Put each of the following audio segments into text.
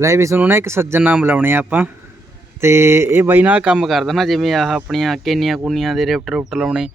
ਲੈ ਵੀ ਤੁਹਾਨੂੰ ਨਾ ਇੱਕ ਸੱਜਣ ਨਾਮ ਬੁਲਾਉਣੇ ਆ ਆਪਾਂ। ਤੇ ਇਹ ਬਾਈ ਨਾਲ ਕੰਮ ਕਰਦਾ ਨਾ ਜਿਵੇਂ ਆਹ ਆਪਣੀਆਂ ਕੇਨੀਆਂ ਕੂਨੀਆਂ ਦੇ ਰਿਫਟ ਰੁਫਟ ਲਾਉਣੇ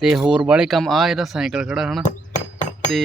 ਤੇ ਹੋਰ ਵਾਲੇ ਕੰਮ ਆ ਇਹਦਾ ਸਾਈਕਲ ਖੜਾ ਹਨਾ। ਤੇ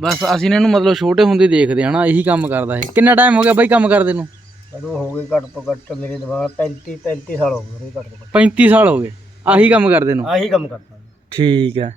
ਬਸ ਅਸੀਂ ਇਹਨਾਂ ਨੂੰ ਮਤਲਬ ਛੋਟੇ ਹੁੰਦੇ ਹੀ ਦੇਖਦੇ ਹਨਾ ਇਹੀ ਕੰਮ ਕਰਦਾ ਇਹ। ਕਿੰਨਾ ਟਾਈਮ ਹੋ ਗਿਆ ਬਾਈ ਕੰਮ ਕਰਦੇ ਨੂੰ? ਕਦੋਂ ਹੋ ਗਏ ਘੱਟ ਤੋਂ ਘੱਟ ਮੇਰੇ ਦਿਮਾਗ 35 35 ਸਾਲ ਹੋ ਗਏ ਮੇਰੇ ਘੱਟ ਤੋਂ ਘੱਟ। 35 ਸਾਲ ਹੋ ਗਏ ਆਹੀ ਕੰਮ ਕਰਦੇ ਨੂੰ? ਆਹੀ ਕੰਮ ਕਰਦਾ। ਠੀਕ ਹੈ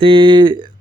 ਤੇ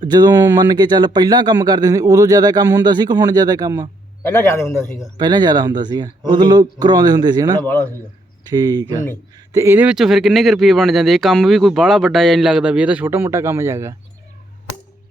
ਜਦੋਂ ਮੰਨ ਕੇ ਚੱਲ ਪਹਿਲਾਂ ਕੰਮ ਕਰਦੇ ਹੁੰਦੇ ਉਦੋਂ ਜ਼ਿਆਦਾ ਕੰਮ ਹੁੰਦਾ ਸੀ ਕਿ ਹੁਣ ਜ਼ਿਆਦਾ ਕੰਮ ਆ? ਪਹਿਲਾਂ ਜ਼ਿਆਦਾ ਹੁੰਦਾ ਸੀਗਾ। ਪਹਿਲਾਂ ਜ਼ਿਆਦਾ ਹੁੰਦਾ ਸੀਗਾ। ਉਦੋਂ ਲੋਕ ਕਰਾਉਂਦੇ ਹੁੰਦੇ ਸੀ ਹਨਾ? ਬਾਹਲਾ ਸੀਗਾ। ਠੀਕ ਨਹੀਂ। ਤੇ ਇਹਦੇ ਵਿੱਚੋਂ ਫਿਰ ਕਿੰਨੇ ਕੁ ਰੁਪਏ ਬਣ ਜਾਂਦੇ? ਇਹ ਕੰਮ ਵੀ ਕੋਈ ਬਾਹਲਾ ਵੱਡਾ ਜਿਹਾ ਨਹੀਂ ਲੱਗਦਾ ਵੀ ਇਹ ਤਾਂ ਛੋਟਾ ਮੋਟਾ ਕੰਮ ਜਾਗਾ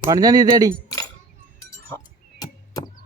ਬਣ ਜਾਂਦੀ ਦਿਹਾੜੀ?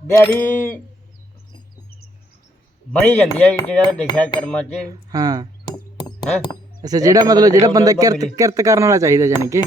ਦਿਹਾੜੀ ਬਣੀ ਜਾਂਦੀ ਹੈ ਜਿਹੜਾ ਲਿਖਿਆ ਕਰਮਾਂ 'ਚ। ਹਾਂ। ਹੈ? ਅੱਛਾ ਜਿਹੜਾ ਮਤਲਬ ਜਿਹੜਾ ਬੰਦਾ ਕਿਰਤ ਕਿਰਤ ਕਰਨ ਵਾਲਾ ਚਾਹੀਦਾ ਜਾਨੀ ਕਿ?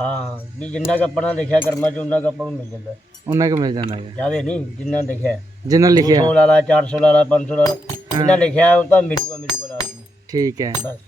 ਹਾਂ ਵੀ ਜਿੰਨਾ ਕੁ ਆਪਣਾ ਲਿਖਿਆ ਕਰਮਾਂ 'ਚ ਉਹਨਾਂ ਕੁ ਆਪਾਂ ਨੂੰ ਮਿਲ ਜਾਂਦਾ। ਉਹਨਾਂ ਕੁ ਮਿਲ ਜਾਂਦਾ ਹੈ ਜ਼ਿਆਦਾ ਨਹੀਂ ਜਿੰਨਾ ਲਿਖਿਆ। ਜਿੰਨਾ ਲਿਖਿਆ। 200 ਲਾ ਲਾ 400 ਲਾ ਲਾ 500 ਲਾ ਲਾ। ਜਿੰਨਾ ਲਿਖਿਆ ਉਹ ਤਾਂ ਮਿਲੂਗਾ ਮਿਲੂਗਾ ਨੂੰ। ਠੀਕ ਹੈ। ਬਸ।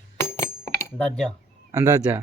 ਅੰਦਾਜ਼ਾ। ਅੰਦਾਜ਼ਾ।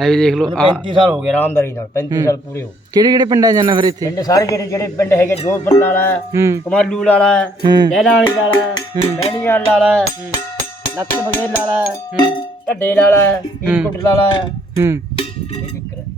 ਐ ਵੀ ਦੇਖ ਲਓ ਮੈਨੂੰ ਆ 35 ਸਾਲ ਹੋ ਗਏ ਆਰਾਮਦਾਰੀ ਨਾਲ 35 ਸਾਲ ਪੂਰੇ ਹੋ। ਕਿਹੜੇ ਕਿਹੜੇ ਪਿੰਡਾਂ ਜਾਣਾ ਫਿਰ ਇੱਥੇ? ਪਿੰਡ ਸਾਰੇ ਜਿਹੜੇ ਜਿਹੜੇ ਪਿੰਡ ਹੈਗੇ ਜੋਧਪੁਰ ਵਾਲਾ ਹੂੰ। ਕਮਾਲੂ ਵਾਲਾ ਹੂੰ। ਲੈਣਾ ਵਾਲੀ ਵਾਲਾ ਹੂੰ। ਮੈਣੀਆਂ ਹੂੰ। ਨੱਕ ਬਗੇਰ ਵਾਲਾ ਹੂੰ। ਢੱਡੇ ਵਾਲਾ ਪੀਰਕੁੱਟ ਹੈ।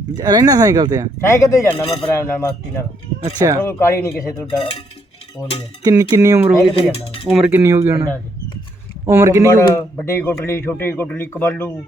ਰਹਿਣਾ ਸਾਈਕਲ ਤੇ ਆ? ਸਾਈਕਲ ਤੇ ਜਾਂਦਾ ਮੈਂ ਪ੍ਰਾਈਮ ਨਾਲ ਮਸਤੀ ਨਾਲ। ਅੱਛਾ। ਕੋਈ ਕਾਲੀ ਨਹੀਂ ਕਿਸੇ ਤੋਂ ਡਰ ਉਹ ਨਹੀਂ ਹੈ ਕਿੰਨੀ ਕਿੰਨੀ ਉਮਰ ਹੋ ਗਈ ਤੇਰੀ? ਉਮਰ ਕਿੰਨੀ ਹੋ ਗਈ ਹੁਣ? ਪਿੰਡਾਂ 'ਚ। ਉਮਰ ਕਿੰਨੀ ਹੋ ਗਈ ਘੁੰਮਣ, ਵੱਡੀ ਕੋਟਲੀ ਛੋਟੀ ਕੋਟਲੀ ਕਮਾਲੂ।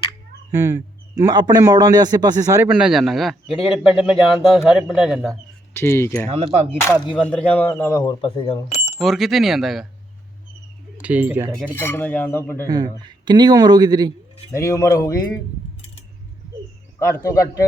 ਹੂੰ। ਮ- ਆਪਣੇ ਮੌੜਾਂ ਦੇ ਆਸੇ-ਪਾਸੇ ਸਾਰੇ ਪਿੰਡਾਂ ਜਾਣਾਗਾ ਜਿਹੜੇ ਜਿਹੜੇ ਪਿੰਡ ਮੈਂ ਜਾਣਦਾ ਸਾਰੇ ਪਿੰਡਾਂ ਜਾਂਦਾ। ਠੀਕ ਹੈ। ਨਾ ਮੈਂ ਭਾਗੀ ਭਾਗੀ ਬੰਦਰ ਜਾਵਾਂ ਨਾ ਮੈਂ ਹੋਰ ਪਾਸੇ ਜਾਵਾਂ। ਹੋਰ ਕਿਤੇ ਨਹੀਂ ਆਂਦਾਗਾ ਠੀਕ ਹੈ। ਜਿਹੜੇ ਪਿੰਡ ਮੈਂ ਜਾਣਦਾ ਉਹ ਪਿੰਡ ਜਾਵਾਂ ਕਿੰਨੀ ਕੁ ਉਮਰ ਹੋ ਗਈ ਤੇਰੀ? ਮੇਰੀ ਉਮਰ ਹੋ ਗਈ ਘੱਟ ਤੋਂ ਘੱਟ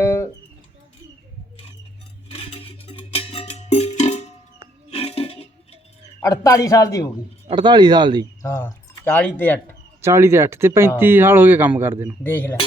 ਅੜਤਾਲੀ ਸਾਲ ਦੀ ਹੋ ਗਈ। 48 ਸਾਲ ਦੀ। ਹਾਂ 40 ਤੇ 8 40 ਤੇ 8 ਤੇ 35 ਸਾਲ ਹੋ ਗਏ ਕੰਮ ਕਰਦੇ ਨੂੰ। ਦੇਖ ਲੈ।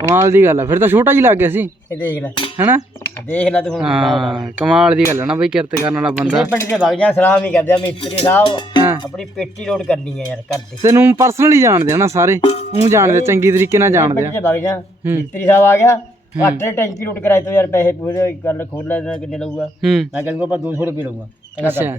ਕਮਾਲ ਦੀ ਗੱਲ ਆ ਫਿਰ ਤਾਂ ਛੋਟਾ ਹੀ ਲੱਗ ਗਿਆ ਸੀ। ਇਹ ਦੇਖ ਲੈ। ਹੈਨਾ? ਦੇਖ ਲੈ ਤੂੰ ਹੁਣ ਹਾਂ ਕਮਾਲ ਦੀ ਗੱਲ ਹੈ ਨਾ ਬਈ ਕਿਰਤ ਕਰਨ ਵਾਲਾ ਬੰਦਾ। ਪਿੰਡ ਦੇ ਵਗ ਜਾ ਸਲਾਮ ਹੀ ਕਰਦੇ ਆ ਮਿਸਤਰੀ ਸਾਹਿਬ ਆਪਣੀ ਪੇਟੀ ਲੋਡ ਕਰਨੀ ਹੈ ਯਾਰ ਕਰਦੇ ਤੈਨੂੰ ਪਰਸਨਲੀ ਜਾਣਦੇ ਆ ਨਾ ਸਾਰੇ। ਉਹ ਜਾਣਦੇ ਆ, ਚੰਗੀ ਤਰੀਕੇ ਨਾਲ ਜਾਣਦੇ ਆ। ਪਿੰਡ 'ਚ ਵਗ ਜਾ ਮਿਸਤਰੀ ਸਾਹਿਬ ਆ ਗਿਆ ਵਾਟਰ ਟੈਂਕੀ ਲੋਡ ਕਰਾਏ ਤੋਂ ਯਾਰ ਪੈਸੇ ਪੂਰੇ ਗੱਲ ਖੋਲ ਲੈ ਕਿੰਨੇ ਲਊਗਾ? ਹੂੰ। ਮੈਂ ਕਹਿੰਦਾ ਆਪਾਂ 200 ਰੁਪਏ ਲਊਗਾ। ਕਹਿੰਦਾ ਅੱਛਾ।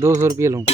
200 ਰੁਪਏ ਲਊ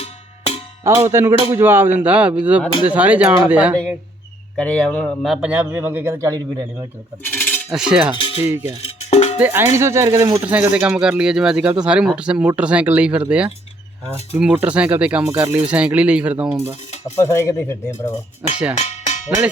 ਆਹੋ ਤੈਨੂੰ ਕਿਹੜਾ ਕੋਈ ਜਵਾਬ ਦਿੰਦਾ? ਵੀ ਜਦੋਂ ਬੰਦੇ ਸਾਰੇ ਜਾਣਦੇ ਆ। ਕਰੇ ਆ ਮੈਂ 50 ਰੁਪਏ ਮੰਗੇ ਕਹਿੰਦਾ 40 ਰੁਪਏ ਲੈ ਲੈ ਮੈਂ ਚਲ ਕਰ। ਅੱਛਾ ਠੀਕ ਹੈ। ਤੇ ਐ ਨਹੀਂ ਸੋਚਿਆ ਕਦੇ ਮੋਟਰਸਾਈਕਲ ਤੇ ਕੰਮ ਕਰ ਲਈਏ ਜਿਵੇਂ ਅੱਜ ਕੱਲ ਤਾਂ ਸਾਰੇ ਮੋਟਰ ਮੋਟਰਸਾਈਕਲ ਲਈ ਫਿਰਦੇ ਆ। ਹਾਂ। ਵੀ ਮੋਟਰਸਾਈਕਲ ਤੇ ਕੰਮ ਕਰ ਲਈ ਸਾਈਕਲ ਹੀ ਲਈ ਫਿਰਦਾ ਹੁੰਦਾ। ਆਪਾਂ ਸਾਈਕਲ ਤੇ ਫਿਰਦੇ ਆ ਭਰਾਵਾ। ਅੱਛਾ। ਨਾਲੇ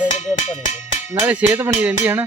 ਨਾਲੇ ਸਿਹਤ ਬਣੀ ਰਹਿੰਦੀ ਹੈ ਨਾ।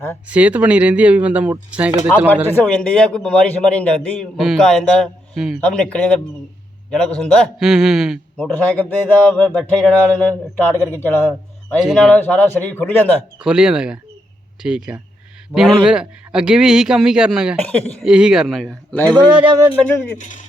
ਹਾਂ? ਸਿਹਤ ਬਣੀ ਰਹਿੰਦੀ ਹੈ ਵੀ ਬੰਦਾ ਮੋਟਰਸਾਈਕਲ ਤੇ ਆ ਚਲਾਉਂਦਾ ਮਰਜ਼ੀ ਹੋ ਜਾਂਦੀ ਆ ਕੋਈ ਬਿਮਾਰੀ ਸ਼ਮਾਰੀ ਨਹੀਂ ਲੱਗਦੀ ਮੁੱਕਾ ਆ ਜਾਂਦਾ ਹੂੰ। ਸਭ ਨਿਕਲ ਜਾਂਦਾ ਜਿਹੜਾ ਕੁਛ ਹੁੰਦਾ। ਹੂੰ ਹੂੰ ਹੂੰ। ਮੋਟਰਸਾਈਕਲ ਤੇ ਤਾਂ ਫਿਰ ਬੈਠੇ ਹੀ ਰਹਿਣਾ ਸਟਾਰਟ ਕਰਕੇ ਚਲਾ। ਇਹਦੇ ਨਾਲ ਸਾਰਾ ਸਰੀਰ ਖੁੱਲ ਜਾਂਦਾ। ਖੁੱਲ ਜਾਂਦਾ ਗਾ। ਠੀਕ ਹੈ। ਨਹੀਂ ਹੁਣ ਫਿਰ ਅੱਗੇ ਵੀ ਇਹੀ ਕੰਮ ਹੀ ਕਰਨਾਗਾ ਇਹੀ ਕਰਨਾਗਾ ਲੈ ਜਦੋਂ ਜਦ ਮੈਨੂੰ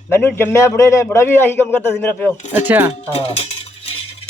ਮੈਨੂੰ ਜੰਮਿਆ ਬੁੜੇ ਨੇ ਬੁੜਾ ਵੀ ਆਹੀ ਕੰਮ ਕਰਦਾ ਸੀ ਮੇਰਾ ਪਿਓ। ਅੱਛਾ। ਹਾਂ।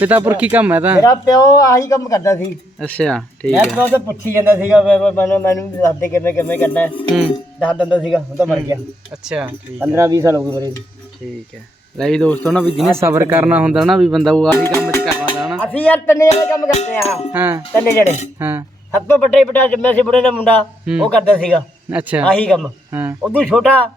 ਪਿਤਾ ਪੁਰਖੀ ਕੰਮ ਹੈ ਤਾਂ? ਮੇਰਾ ਪਿਓ ਆਹੀ ਕੰਮ ਕਰਦਾ ਸੀ। ਅੱਛਾ ਠੀਕ ਮੈਂ ਹੈ। ਪਿਓ ਤੋਂ ਪੁੱਛੀ ਜਾਂਦਾ ਸੀਗਾ ਮੈਂ- ਮੈਨੂੰ ਮੈਨੂੰ ਵੀ ਦੱਸ ਦੇ ਕਿਵੇਂ ਕਿਵੇਂ ਕਰਨਾ ਹੈ। ਹੂੰ। ਦੱਸ ਦਿੰਦਾ ਸੀਗਾ ਉਹ ਤਾਂ ਮਰ ਗਿਆ। ਅੱਛਾ ਠੀਕ 15 20 ਸਾਲ ਹੋ ਗਏ ਮਰੇ ਨੂੰ। ਠੀਕ ਹੈ। ਲੈ ਵੀ ਦੋਸਤੋ ਨਾ ਵੀ ਜਿਹਨੇ ਸਬਰ ਕਰਨਾ ਹੁੰਦਾ ਨਾ ਵੀ ਬੰਦਾ ਉਹ ਆਹੀ ਕੰਮ ਚ ਕਰ ਲੈਂਦਾ ਨਾ। ਅਸੀਂ ਯਾਰ ਤਿੰਨੇ ਜਣੇ ਕੰਮ ਕਰਦੇ ਆ ਹਾਂ। ਤਿੰਨੇ ਜਣੇ। ਹਾਂ। ਸਭ ਤੋਂ ਵੱਡੇ ਬਟਾ ਜੰਮਿਆ ਸੀ ਬੁੜੇ ਦਾ ਮੁੰਡਾ ਉਹ ਕਰਦਾ ਸੀਗਾ। ਅੱਛਾ। ਆਹੀ ਕੰਮ। ਹਾਂ। ਉਦੋਂ ਛੋਟਾ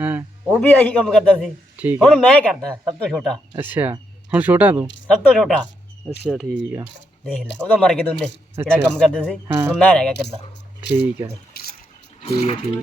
ਹਾਂ। ਉਹ ਵੀ ਆਹੀ ਕੰਮ ਕਰਦਾ ਸੀ। ਠੀਕ ਹੈ। ਹੁਣ ਮੈਂ ਕਰਦਾ ਸਭ ਤੋਂ ਛੋਟਾ। ਅੱਛਾ। ਹੁਣ ਛੋਟਾ ਤੂੰ? ਸਭ ਤੋਂ ਛੋਟਾ। ਅੱਛਾ ਠੀਕ ਆ। ਦੇਖ ਲੈ ਉਹ ਤਾਂ ਮਰ ਗਏ ਦੋਨੇ ਜਿਹੜਾ। ਕੰਮ ਕਰਦੇ ਸੀ ਹਾਂ। ਹੁਣ ਮੈਂ ਰਹਿ ਗਿਆ ਕਰਦਾ ਠੀਕ ਹੈ ਠੀਕ ਹੈ ਠੀਕ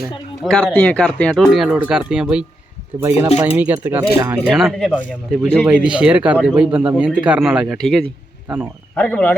ਲੈ, ਕਰਤੀਆਂ ਕਰਤੀਆਂ ਢੋਲੀਆਂ ਲੋਡ ਕਰਤੀਆਂ ਬਾਈ। ਤੇ ਬਾਈ ਕਹਿੰਦਾ ਹੀ ਕਰਤ ਕਰਦੇ ਰਹਾਂਗੇ ਹਨਾ? ਤੇ ਵੀਡੀਓ ਬਾਈ ਦੀ ਸ਼ੇਅਰ ਕਰ ਦਿਓ ਬਾਈ ਬੰਦਾ ਮਿਹਨਤ ਕਰਨ ਵਾਲਾ ਹੈਗਾ ਠੀਕ ਹੈ ਜੀ? ਧੰਨਵਾਦ। ਹਰ ਇੱਕ ਬੁਲਾਣ